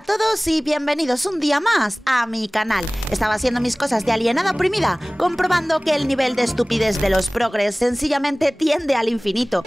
a todos y bienvenidos un día más a mi canal. Estaba haciendo mis cosas de alienada oprimida, comprobando que el nivel de estupidez de los progres sencillamente tiende al infinito.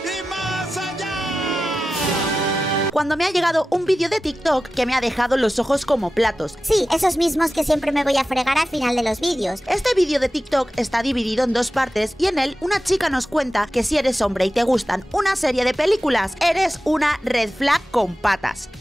Cuando me ha llegado un vídeo de TikTok que me ha dejado los ojos como platos. Sí, esos mismos que siempre me voy a fregar al final de los vídeos. Este vídeo de TikTok está dividido en dos partes y en él una chica nos cuenta que si eres hombre y te gustan una serie de películas, eres una red flag con patas.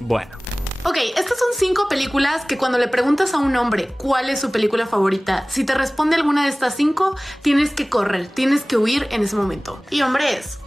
Bueno. Ok, estas son cinco películas que cuando le preguntas a un hombre cuál es su película favorita, si te responde alguna de estas cinco, tienes que correr, tienes que huir en ese momento. Y hombres,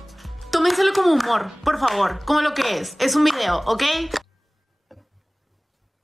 tómenselo como humor, por favor, como lo que es. Es un video, ¿ok?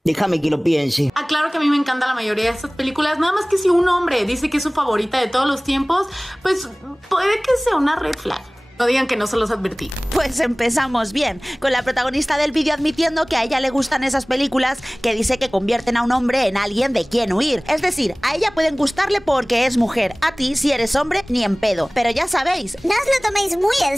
Déjame que lo piense. Aclaro que a mí me encanta la mayoría de estas películas, nada más que si un hombre dice que es su favorita de todos los tiempos, pues puede que sea una red flag. No digan que no se los advertí. Pues empezamos bien, con la protagonista del vídeo admitiendo que a ella le gustan esas películas que dice que convierten a un hombre en alguien de quien huir. Es decir, a ella pueden gustarle porque es mujer, a ti si eres hombre ni en pedo. Pero ya sabéis, No os lo toméis muy en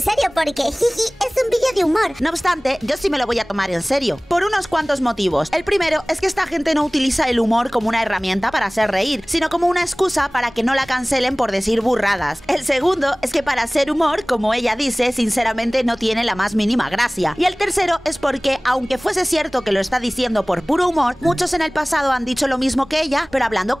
serio porque jiji es un vídeo de humor. No obstante, yo sí me lo voy a tomar en serio, por unos cuantos motivos. El primero es que esta gente no utiliza el humor como una herramienta para hacer reír, sino como una excusa para que no la cancelen por decir burradas. El segundo es que para hacer humor, como ella dice, sinceramente no tiene la más mínima gracia. Y el tercero es porque, aunque fuese cierto que lo está diciendo por puro humor, muchos en el pasado han dicho lo mismo que ella, pero hablando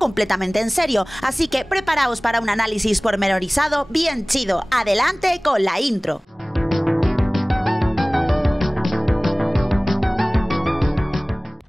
completamente en serio. Así que preparaos para un análisis pormenorizado bien chido. Adelante con la intro.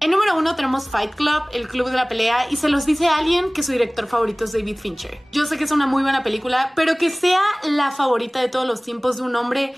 En número uno tenemos Fight Club, el club de la pelea, y se los dice a alguien que su director favorito es David Fincher. Yo sé que es una muy buena película, pero que sea la favorita de todos los tiempos de un hombre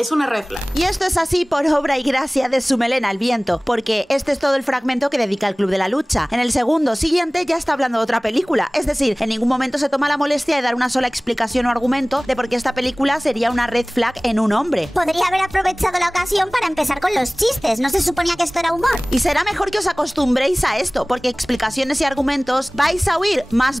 es una red flag. Y esto es así por obra y gracia de su melena al viento, porque este es todo el fragmento que dedica al Club de la Lucha. En el segundo siguiente ya está hablando de otra película, es decir, en ningún momento se toma la molestia de dar una sola explicación o argumento de por qué esta película sería una red flag en un hombre. Podría haber aprovechado la ocasión para empezar con los chistes. No se suponía que esto era humor. Y será mejor que os acostumbréis a esto, porque explicaciones y argumentos vais a oír, más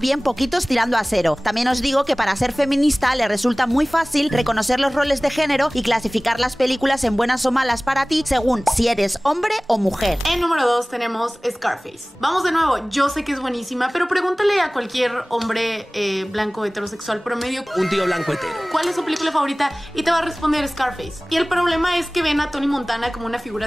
bien poquitos tirando a cero. También os digo que para ser feminista le resulta muy fácil reconocer los roles de género y clasificar las películas en buenas o malas para ti según si eres hombre o mujer. En número dos tenemos Scarface. Vamos de nuevo, yo sé que es buenísima, pero pregúntale a cualquier hombre eh, blanco heterosexual promedio Un tío blanco hetero. cuál es su película favorita y te va a responder Scarface. Y el problema es que ven a Tony Montana como una figura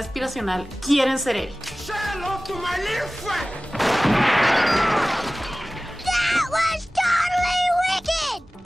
aspiracional, quieren ser él.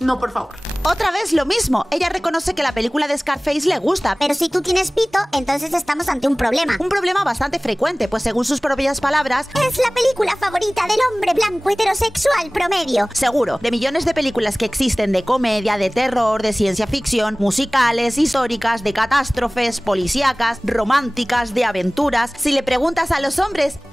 No, por favor. Otra vez lo mismo, ella reconoce que la película de Scarface le gusta, Pero si tú tienes pito, entonces estamos ante un problema. un problema bastante frecuente, pues según sus propias palabras, Es la película favorita del hombre blanco heterosexual promedio. Seguro, de millones de películas que existen de comedia, de terror, de ciencia ficción, musicales, históricas, de catástrofes, policíacas, románticas, de aventuras, si le preguntas a los hombres,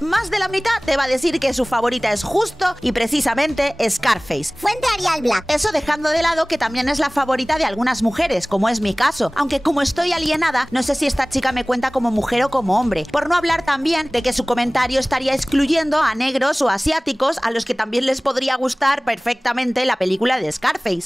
más de la mitad te va a decir que su favorita es justo y precisamente Scarface. Fuente Arial Black. Eso dejando de lado que también es la favorita de algunas mujeres, como es mi caso. Aunque como estoy alienada, no sé si esta chica me cuenta como mujer o como hombre. Por no hablar también de que su comentario estaría excluyendo a negros o asiáticos a los que también les podría gustar perfectamente la película de Scarface.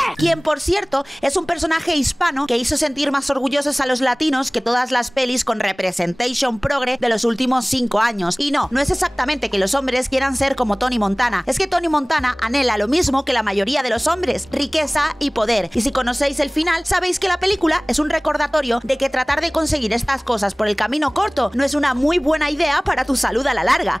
Quien, por cierto, es un personaje hispano que hizo sentir más orgullosos a los latinos que todas las pelis con representation progre de los últimos cinco años. Y no, no es exactamente que los hombres quieran ser como Tony Montana, es que Tony Montana anhela lo mismo que la mayoría de los hombres, riqueza y poder. Y si conocéis el final, sabéis que la película es un recordatorio de que tratar de conseguir estas cosas por el camino corto no es una muy buena idea para tu salud a la larga.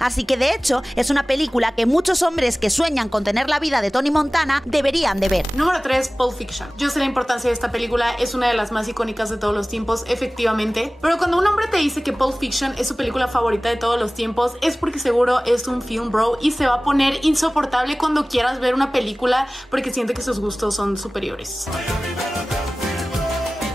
Así que de hecho, es una película que muchos hombres que sueñan con tener la vida de Tony Montana deberían de ver. Número 3, Pulp Fiction. Yo sé la importancia de esta película, es una de las más icónicas de todos los tiempos, efectivamente. Pero cuando un hombre te dice que Pulp Fiction es su película favorita de todos los tiempos, es porque seguro es un film bro y se va a poner insoportable cuando quieras ver una película porque siente que sus gustos son superiores.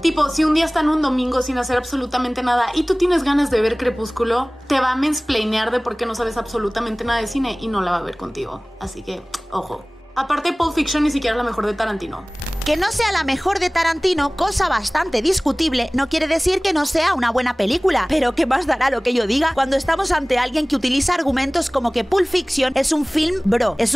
Tipo, si un día están un domingo sin hacer absolutamente nada y tú tienes ganas de ver Crepúsculo, te va a mansplainear de por qué no sabes absolutamente nada de cine y no la va a ver contigo. Así que, ojo. Aparte, Pulp Fiction ni siquiera es la mejor de Tarantino. Que no sea la mejor de Tarantino, cosa bastante discutible, no quiere decir que no sea una buena película. Pero ¿qué más dará lo que yo diga cuando estamos ante alguien que utiliza argumentos como que Pulp Fiction es un film bro, es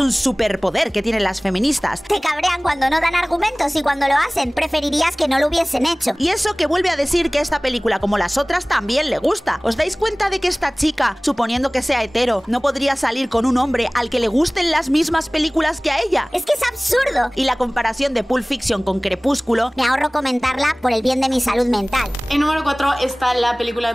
un superpoder que tienen las feministas? Te cabrean cuando no dan argumentos y cuando lo hacen preferirías que no lo hubiesen hecho. Y eso que vuelve a decir que esta película, como las otras, también le gusta. ¿Os dais cuenta de que esta chica, suponiendo que sea hetero, no podría salir con un hombre al que le gusten las mismas películas que a ella? Es que es absurdo. Y la comparación de Pulp Fiction con Crepúsculo Me ahorro comentarla por el bien de mi salud mental. En número 4 está la película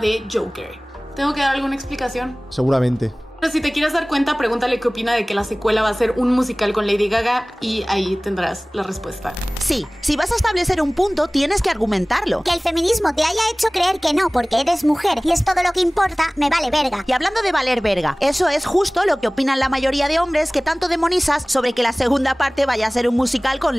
de Joker. ¿Tengo que dar alguna explicación? Seguramente. Pero si te quieres dar cuenta, pregúntale qué opina de que la secuela va a ser un musical con Lady Gaga y ahí tendrás la respuesta. Sí, si vas a establecer un punto, tienes que argumentarlo. Que el feminismo te haya hecho creer que no porque eres mujer y es todo lo que importa, me vale verga. Y hablando de valer verga, eso es justo lo que opinan la mayoría de hombres que tanto demonizas sobre que la segunda parte vaya a ser un musical con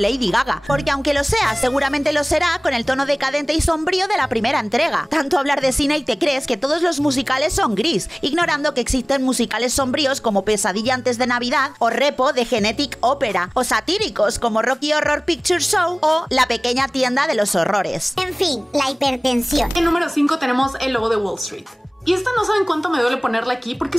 Lady Gaga. Porque aunque lo sea, seguramente lo será con el tono decadente y sombrío de la primera entrega. Tanto hablar de cine y te crees que todos los musicales son gris, ignorando que existen musicales sombríos como Pesadilla antes de Navidad o Repo de Genetic Opera, o satíricos como Rocky Horror Picture Show o La pequeña tienda de los horrores. En fin, la hipertensión. En número 5 tenemos El Lobo de Wall Street. Y esta no saben cuánto me duele ponerla aquí porque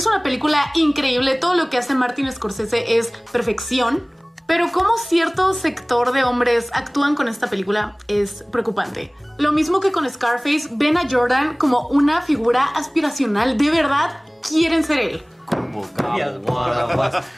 es una película increíble. Todo lo que hace Martin Scorsese es perfección. Pero cómo cierto sector de hombres actúan con esta película es preocupante. Lo mismo que con Scarface, ven a Jordan como una figura aspiracional. De verdad quieren ser él.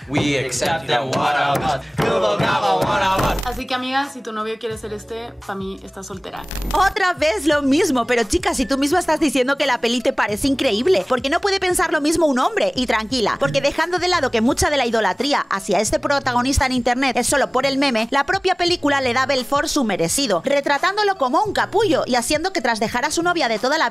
We accept them one of us. Google Gaba one of us. Así que amiga, si tu novio quiere ser este, para mí está soltera. Otra vez lo mismo, pero chicas, si tú misma estás diciendo que la peli te parece increíble, porque no puede pensar lo mismo un hombre? Y tranquila, porque dejando de lado que mucha de la idolatría hacia este protagonista en internet es solo por el meme, la propia película le da a Belfort su merecido, retratándolo como un capullo y haciendo que tras dejar a su novia de toda la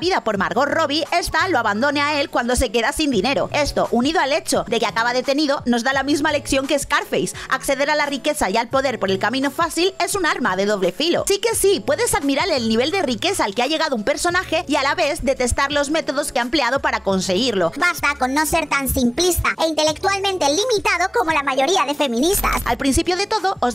vida por Margot Robbie, esta lo abandone a él cuando se queda sin dinero. Esto, unido al hecho de que acaba detenido, nos da la misma lección que Scarface. Acceder a la riqueza y al poder por el camino fácil es un arma de doble filo. Sí que sí, puedes admirar el nivel de riqueza al que ha llegado un personaje y a la vez detestar los métodos que ha empleado para conseguirlo. Basta con no ser tan simplista e intelectualmente limitado como la mayoría de feministas. Al principio de todo, os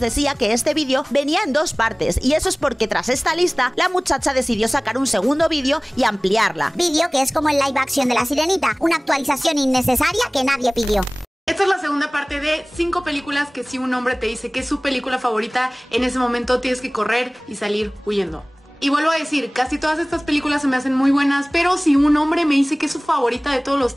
decía que este vídeo venía en dos partes, y eso es porque tras esta lista, la muchacha decidió sacar un segundo vídeo y ampliarla. Vídeo que es como el live action de la sirenita, una actualización innecesaria que nadie pidió. Esta es la segunda parte de cinco películas que si un hombre te dice que es su película favorita, en ese momento tienes que correr y salir huyendo. Y vuelvo a decir, casi todas estas películas se me hacen muy buenas, pero si un hombre me dice que es su favorita de todos los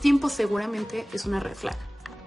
tiempos, seguramente es una red flag.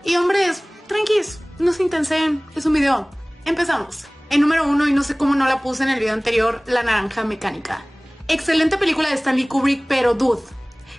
Y hombres, tranquis, no se intensen, es un video. Empezamos. En número uno, y no sé cómo no la puse en el video anterior, La Naranja Mecánica. Excelente película de Stanley Kubrick, pero dude,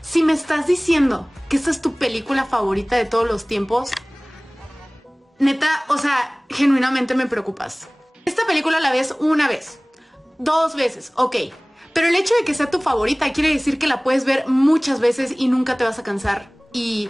si me estás diciendo que esta es tu película favorita de todos los tiempos, neta, o sea, genuinamente me preocupas. Esta película la ves una vez, dos veces, ok. Pero el hecho de que sea tu favorita quiere decir que la puedes ver muchas veces y nunca te vas a cansar. Y...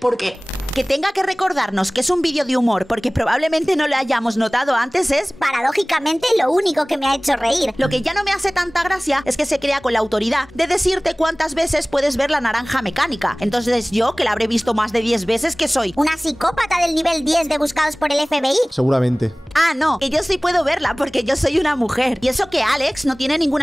¿Por qué? Que tenga que recordarnos que es un vídeo de humor porque probablemente no lo hayamos notado antes es Paradójicamente, lo único que me ha hecho reír. Lo que ya no me hace tanta gracia es que se crea con la autoridad de decirte cuántas veces puedes ver la naranja mecánica. Entonces yo, que la habré visto más de 10 veces, que soy? Una psicópata del nivel 10 de buscados por el FBI. Seguramente. Ah, no, que yo sí puedo verla porque yo soy una mujer. Y eso que Alex no tiene ningún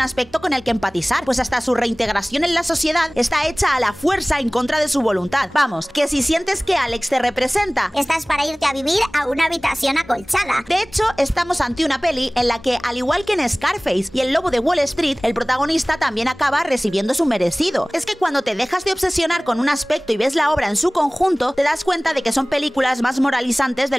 aspecto con el que empatizar, pues hasta su reintegración en la sociedad está hecha a la fuerza en contra de su voluntad. Vamos, que si sientes que Alex te representa, Estás para irte a vivir a una habitación acolchada. De hecho, estamos ante una peli en la que, al igual que en Scarface y El Lobo de Wall Street, el protagonista también acaba recibiendo su merecido. Es que cuando te dejas de obsesionar con un aspecto y ves la obra en su conjunto, te das cuenta de que son películas más moralizantes de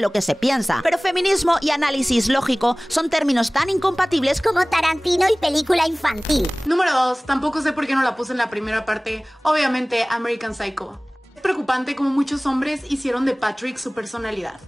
lo que se piensa. Pero feminismo y análisis lógico son términos tan incompatibles como Como Tarantino y película infantil. Número 2, tampoco sé por qué no la puse en la primera parte. Obviamente, American Psycho. Preocupante como muchos hombres hicieron de Patrick su personalidad.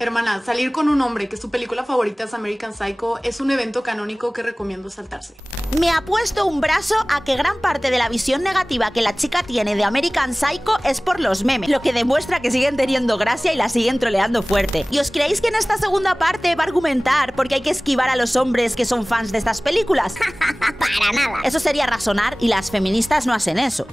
Hermana, salir con un hombre que su película favorita es American Psycho es un evento canónico que recomiendo saltarse. Me ha puesto un brazo a que gran parte de la visión negativa que la chica tiene de American Psycho es por los memes, lo que demuestra que siguen teniendo gracia y la siguen troleando fuerte. ¿Y os creéis que en esta segunda parte va a argumentar porque hay que esquivar a los hombres que son fans de estas películas? Para nada. Eso sería razonar y las feministas no hacen eso.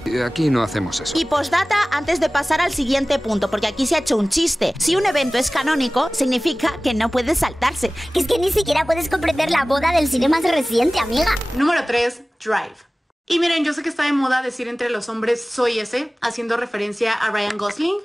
Aquí no hacemos eso. Y postdata antes de pasar al siguiente punto, porque aquí se ha hecho un chiste. Si un evento es canónico, significa que no puede saltarse. Que es que ni siquiera puedes comprender la boda del cine más reciente, amiga. Número 3, Drive. Y miren, yo sé que está de moda decir entre los hombres soy ese, haciendo referencia a Ryan Gosling.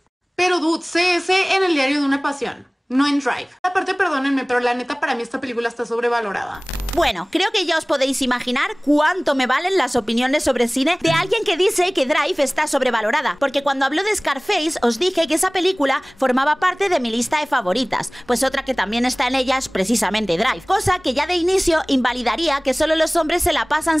Pero dude, sé ese en el diario de una pasión no en Drive. Aparte, perdónenme, pero la neta para mí esta película está sobrevalorada. Bueno, creo que ya os podéis imaginar cuánto me valen las opiniones sobre cine de alguien que dice que Drive está sobrevalorada, porque cuando habló de Scarface os dije que esa película formaba parte de mi lista de favoritas, pues otra que también está en ella es precisamente Drive, cosa que ya de inicio invalidaría que solo los hombres se la pasan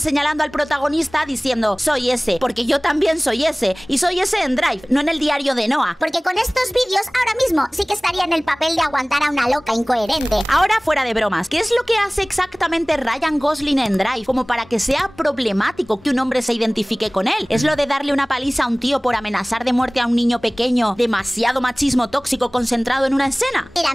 señalando al protagonista diciendo soy ese, porque yo también soy ese, y soy ese en Drive, no en el diario de Noah. Porque con estos vídeos ahora mismo sí que estaría en el papel de aguantar a una loca incoherente. Ahora fuera de bromas, ¿qué es lo que hace exactamente Ryan Gosling en Drive como para que sea problemático que un hombre se identifique con él? ¿Es lo de darle una paliza a un tío por amenazar de muerte a un niño pequeño? ¿Demasiado machismo tóxico concentrado en una escena? Mira,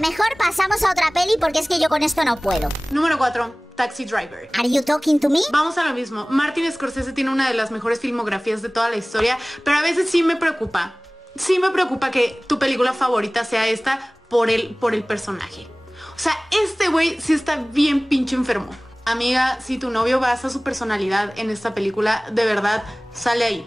mejor pasamos a otra peli porque es que yo con esto no puedo. Número 4. Taxi Driver. Are you talking to me? Vamos a lo mismo. Martin Scorsese tiene una de las mejores filmografías de toda la historia, pero a veces sí me preocupa. Sí me preocupa que tu película favorita sea esta por el, por el personaje. O sea, este güey sí está bien pinche enfermo. Amiga, si tu novio basa su personalidad en esta película, de verdad, sale ahí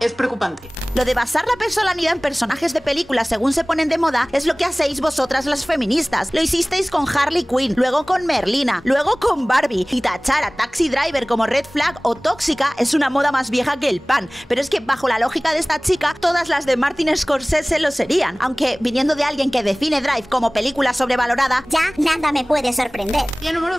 es preocupante. Lo de basar la personalidad en personajes de películas según se ponen de moda es lo que hacéis vosotras las feministas. Lo hicisteis con Harley Quinn, luego con Merlina, luego con Barbie y tachar a Taxi Driver como red flag o tóxica es una moda más vieja que el pan. Pero es que bajo la lógica de esta chica, todas las de Martin Scorsese lo serían. Aunque viniendo de alguien que define Drive como película sobrevalorada, ya nada me puede sorprender. Y en número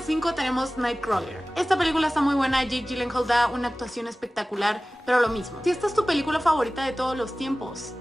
5 tenemos Nightcrawler. Esta película está muy buena, Jake Gyllenhaal da una actuación espectacular, pero lo mismo. Si esta es tu película favorita de todos los tiempos.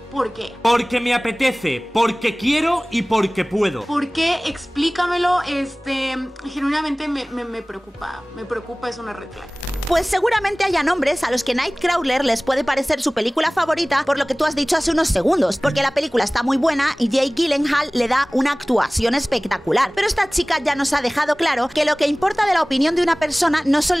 ¿Por qué? Porque me apetece, porque quiero y porque puedo. ¿Por qué? Explícamelo. Este, genuinamente me, me preocupa. Me preocupa, es una red flag. Pues seguramente hayan hombres a los que Nightcrawler les puede parecer su película favorita por lo que tú has dicho hace unos segundos, porque la película está muy buena y Jake Gyllenhaal le da una actuación espectacular. Pero esta chica ya nos ha dejado claro que lo que importa de la opinión de una persona no son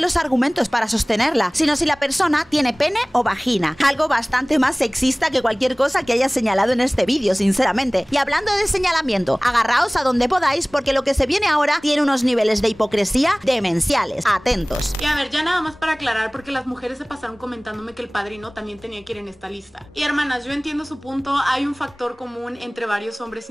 los argumentos para sostenerla, sino si la persona tiene pene o vagina. Algo bastante más sexista que cualquier cosa que haya señalado en este vídeo, sinceramente. Y hablando de señalamiento, agarraos a donde podáis porque lo que se viene ahora tiene unos niveles de hipocresía demenciales. Atentos. Y a ver, ya nada más para aclarar porque las mujeres se pasaron comentándome que el padrino también tenía que ir en esta lista. Y hermanas, yo entiendo su punto, hay un factor común entre varios hombres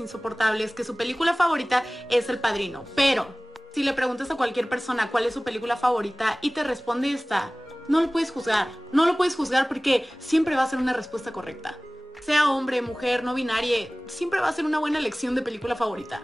insoportables que su película favorita es el padrino. Pero, si le preguntas a cualquier persona cuál es su película favorita y te responde esta, no lo puedes juzgar. No lo puedes juzgar porque siempre va a ser una respuesta correcta. Sea hombre, mujer, no binaria, siempre va a ser una buena elección de película favorita.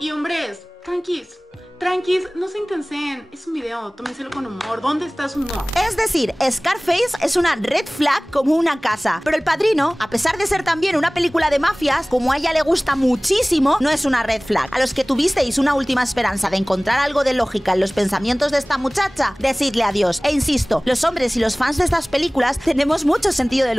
Y hombres, tranquis, Tranquis, no se intensen, es un video, tómenselo con humor. ¿Dónde está su humor? Es decir, Scarface es una red flag como una casa. Pero El Padrino, a pesar de ser también una película de mafias, como a ella le gusta muchísimo, no es una red flag. A los que tuvisteis una última esperanza de encontrar algo de lógica en los pensamientos de esta muchacha, decidle adiós. E insisto, los hombres y los fans de estas películas tenemos mucho sentido del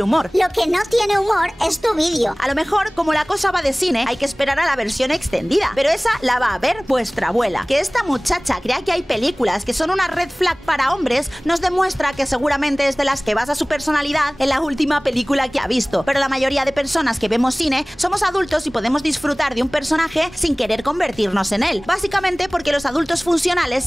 humor. Lo que no tiene humor es tu vídeo. A lo mejor, como la cosa va de cine, hay que esperar a la versión extendida. Pero esa la va a ver vuestra abuela, que es esta muchacha crea que hay películas que son una red flag para hombres, nos demuestra que seguramente es de las que basa su personalidad en la última película que ha visto. Pero la mayoría de personas que vemos cine somos adultos y podemos disfrutar de un personaje sin querer convertirnos en él. Básicamente porque los adultos funcionales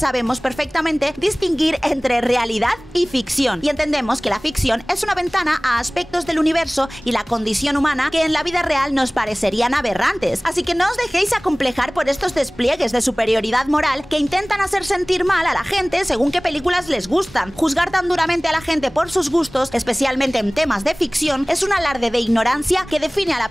sabemos perfectamente distinguir entre realidad y ficción. Y entendemos que la ficción es una ventana a aspectos del universo y la condición humana que en la vida real nos parecerían aberrantes. Así que no os dejéis acomplejar por estos despliegues de superioridad moral que intentan hacer sentir mal a la gente según qué películas les gustan. Juzgar tan duramente a la gente por sus gustos, especialmente en temas de ficción, es un alarde de ignorancia que define a la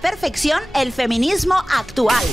perfección el feminismo actual.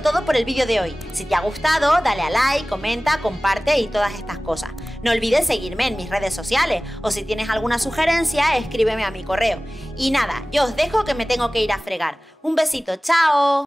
Todo por el vídeo de hoy. Si te ha gustado, dale a like, comenta, comparte y todas estas cosas. No olvides seguirme en mis redes sociales o si tienes alguna sugerencia, escríbeme a mi correo. Y nada, yo os dejo que me tengo que ir a fregar. Un besito, chao.